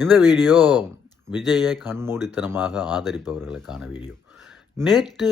இந்த வீடியோ விஜயை கண்மூடித்தனமாக ஆதரிப்பவர்களுக்கான வீடியோ. நேற்று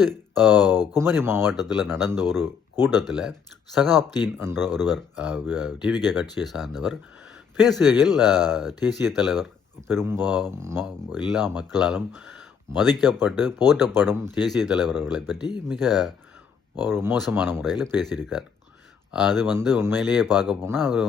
குமரி மாவட்டத்தில் நடந்த ஒரு கூட்டத்தில் சகாப்தீன் என்ற ஒருவர் டிவிகே கட்சியை சார்ந்தவர் பேசுகையில் தேசிய தலைவர் பெரும்பா எல்லா மக்களாலும் மதிக்கப்பட்டு போற்றப்படும் தேசிய தலைவர்களை பற்றி மிக ஒரு மோசமான முறையில் பேசியிருக்கார். அது வந்து உண்மையிலேயே பார்க்க போனால் அவர்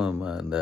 இந்த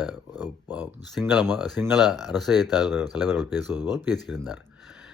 சிங்கள ம- சிங்கள அரசியல் தலைவர்கள் பேசுவது போல் பேசியிருந்தார்.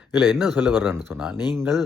இதில் என்ன சொல்ல வர்றேன்னு சொன்னால் நீங்கள்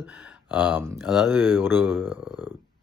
அதாவது ஒரு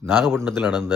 நாகப்பட்டினத்தில் நடந்த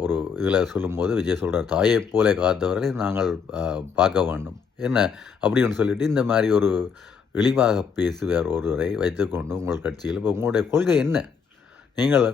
ஒரு இதில் சொல்லும்போது விஜய் சொல்கிறார் தாயைப் போல காத்தவர்களை நாங்கள் பார்க்க வேண்டும். என்ன அப்படின்னு சொல்லிட்டு இந்த மாதிரி ஒரு இழிவாக பேசுவார் ஒருவரை வைத்துக்கொண்டு உங்கள் கட்சியில் இப்போ உங்களுடைய கொள்கை என்ன? நீங்கள்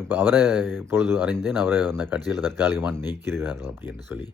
இப்போ அவரை இப்பொழுது அறிந்தேன் அவரை அந்த கட்சியில் தற்காலிகமாக நீக்கிறார்கள் அப்படின்னு சொல்லி.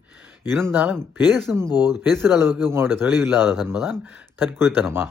இருந்தாலும் பேசும்போது பேசுகிற அளவுக்கு உங்களுடைய தெளிவில்லாத தன்மை தான் தற்குறித்தனமா